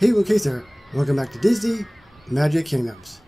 Hey, Lucaser, welcome back to Disney Magic Kingdoms.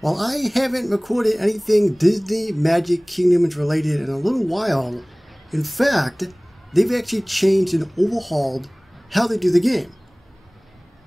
While I haven't recorded anything Disney Magic Kingdoms related in a little while, in fact, they've actually changed and overhauled how they do the game.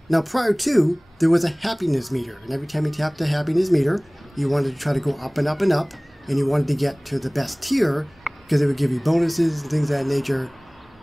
Now, prior to, there was a happiness meter, and every time you tapped the happiness meter, you wanted to try to go up and up and up, and you wanted to get to the best tier because it would give you bonuses and things of that nature.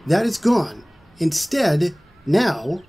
That is gone. Instead, now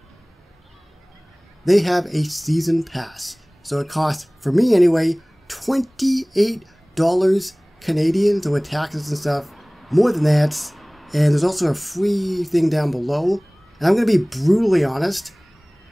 they have a season pass. So it costs, for me anyway, $28 Canadian, so with taxes and stuff, more than that. And there's also a free thing down below. And I'm going to be brutally honest,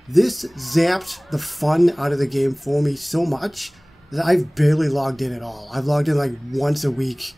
this zapped the fun out of the game for me so much that I've barely logged in at all. I've logged in like once a week.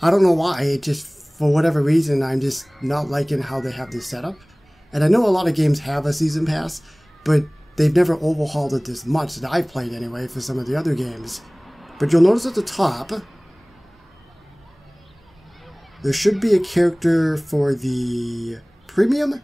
I don't know why, it just, for whatever reason, I'm just not liking how they have this setup. And I know a lot of games have a season pass, but they've never overhauled it this much that I've played anyway for some of the other games. But you'll notice at the top, there should be a character for the premium,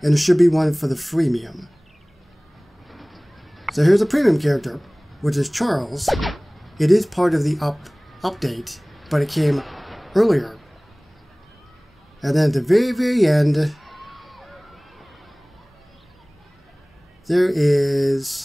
and there should be one for the freemium. So here's a premium character, which is Charles. It is part of the up update, but it came earlier. And then at the very, very end, there is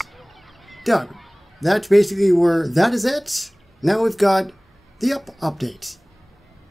Doug. That's basically where that is it. Now we've got the up update.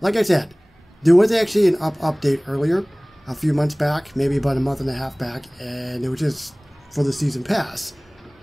Like I said, there was actually an up update earlier, a few months back, maybe about a month and a half back, and it was just for the season pass.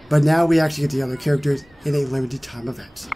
But now we actually get the other characters in a limited time event.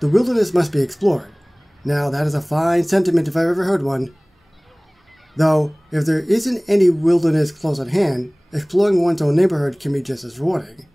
The wilderness must be explored. Now that is a fine sentiment if I've ever heard one. Though, if there isn't any wilderness close at hand, exploring one's own neighborhood can be just as rewarding.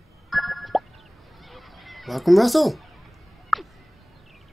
Welcome, Russell!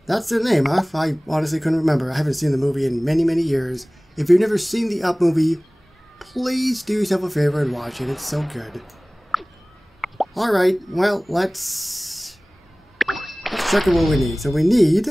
That's the name, huh? I honestly couldn't remember. I haven't seen the movie in many, many years. If you've never seen the Up movie, please do yourself a favor and watch it. It's so good. Alright, well, let's... Let's check out what we need. So we need...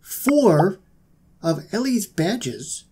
Four of Ellie's badges.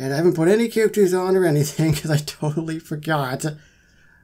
And I haven't put any characters on or anything because I totally forgot.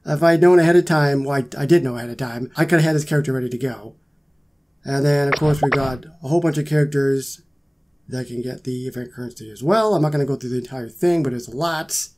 If I'd known ahead of time, well, I, I did know ahead of time, I could have had this character ready to go. And then, of course, we've got a whole bunch of characters that can get the event currency as well. I'm not going to go through the entire thing, but there's a lot.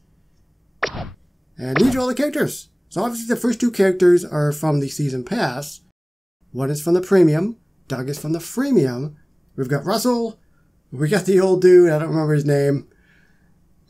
And these are all the characters. So obviously the first two characters are from the season pass. One is from the premium. Doug is from the freemium. We've got Russell. We got the old dude. I don't remember his name.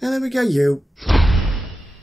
And then we got you.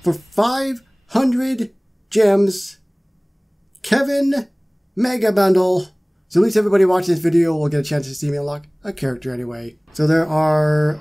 For 500 gems, Kevin Mega Bundle. So at least everybody watching this video will get a chance to see me unlock a character anyway. So there are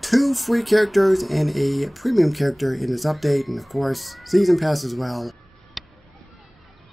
two free characters and a premium character in this update, and of course, Season Pass as well.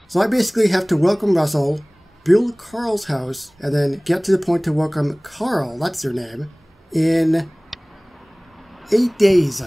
So I basically have to welcome Russell, build Carl's house, and then get to the point to welcome Carl, that's their name, in eight days.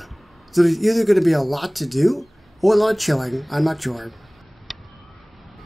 So there's either going to be a lot to do, or a lot of chilling, I'm not sure.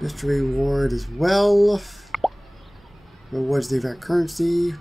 Mystery reward as well. Rewards the event currency.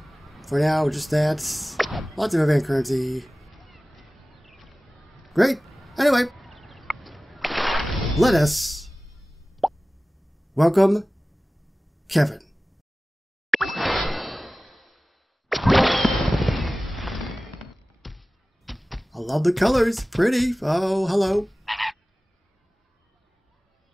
For now, just that. Lots of event currency. Great. Anyway. Let us welcome Kevin. I love the colors. Pretty. Oh, hello.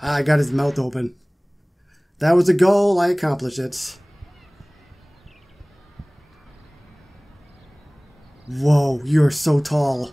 Ah, I got his mouth open. That was a goal. I accomplished it. Whoa, you're so tall.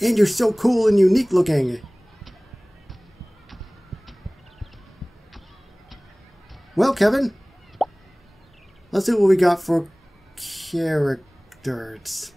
And you're so cool and unique looking. Well, Kevin, let's see what we got for characters.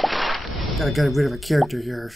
Gotta get rid of a character here.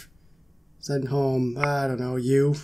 Send home, I don't know, you.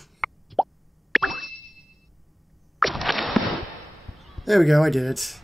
There we go, I did it.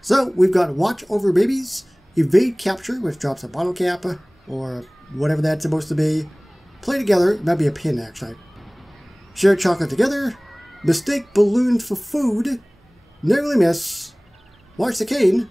So, we've got Watch Over Babies, Evade Capture, which drops a bottle cap, or whatever that's supposed to be. Play Together, might be a pin actually. Share Chocolate Together, Mistake Balloon for Food, Narrowly Miss, Watch the Cane,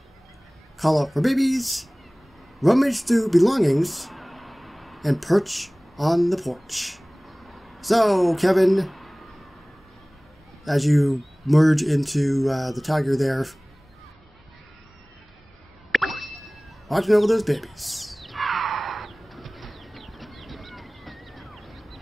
Call Out for Babies, Rummage Through Belongings, and perch on the porch. So, Kevin, as you merge into uh, the tiger there, watching over those babies.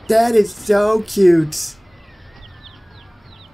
That is so cute.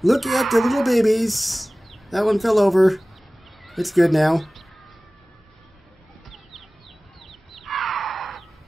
Look at the little babies. That one fell over. It's good now.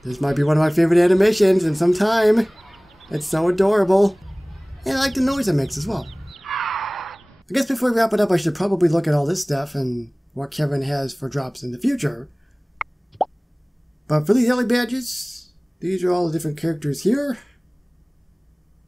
This might be one of my favorite animations in some time. It's so adorable. And I like the noise it makes as well. I guess before we wrap it up, I should probably look at all this stuff and what Kevin has for drops in the future. But for these Ellie badges, these are all the different characters here.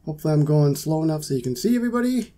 Hopefully I'm going slow enough so you can see everybody.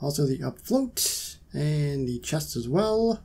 Also the up float and the chest as well.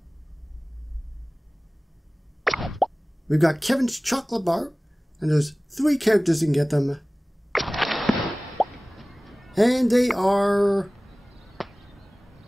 We've got Kevin's chocolate bar, and there's three characters can get them. And they are,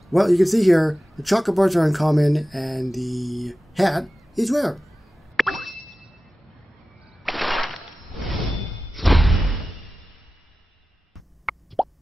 well, you can see here, the chocolate bars are uncommon, and the hat is rare.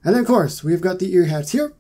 And then, of course, we've got the ear hats here.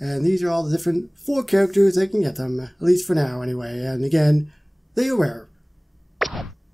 And these are all the different four characters that can get them, at least for now anyway. And again, they are rare.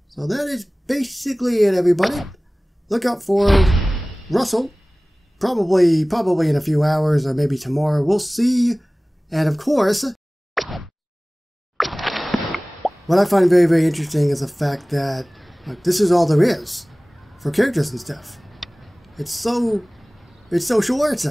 So that is basically it, everybody. Look out for Russell. Probably, probably in a few hours or maybe tomorrow. We'll see. And of course, what I find very, very interesting is the fact that like, this is all there is for characters and stuff. It's so, it's so short.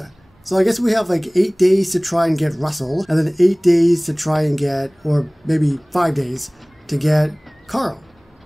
So I guess we have like eight days to try and get Russell, and then eight days to try and get, or maybe five days to get Carl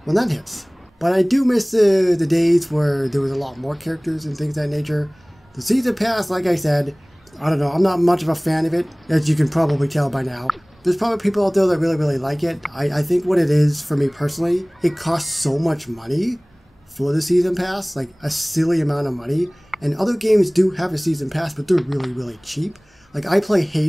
when that hits. But I do miss the, the days where there was a lot more characters and things that nature. The season pass, like I said, I don't know, I'm not much of a fan of it, as you can probably tell by now. There's probably people out there that really, really like it. I, I think what it is, for me personally, it costs so much money for the season pass, like a silly amount of money. And other games do have a season pass, but they're really, really cheap. Like I play Hay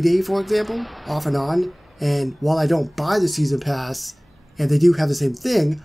Day, for example, off and on, and while I don't buy the season pass, and they do have the same thing,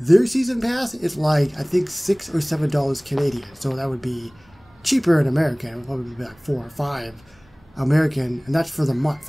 their season pass is like, I think, 6 or $7 Canadian. So that would be cheaper in American. It would probably be like 4 or 5 American, and that's for the month.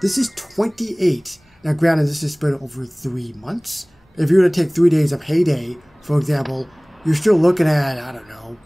This is 28. Now, granted, this is spread over 3 months. If you were to take 3 days of Hay Day, for example, you're still looking at, I don't know,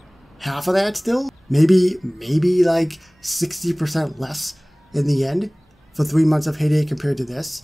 half of that still? Maybe, maybe like 60% less in the end for 3 months of Hay Day compared to this.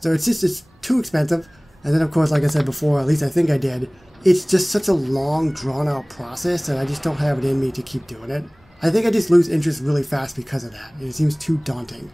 So it's just, it's too expensive. And then, of course, like I said before, at least I think I did, it's just such a long, drawn-out process that I just don't have it in me to keep doing it. I think I just lose interest really fast because of that. It seems too daunting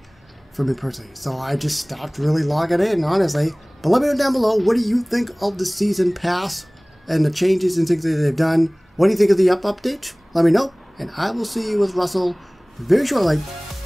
for me personally. So I just stopped really logging in, honestly. But let me know down below, what do you think of the Season Pass and the changes and things that they've done? What do you think of the up update? Let me know, and I will see you with Russell very shortly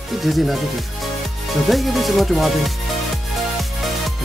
to Disney Magic So thank you so much for watching, and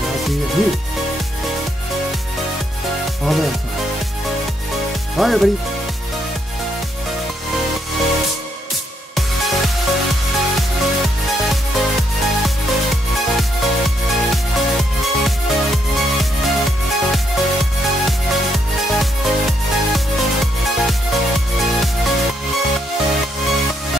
I'll see you all the next time. Bye, everybody.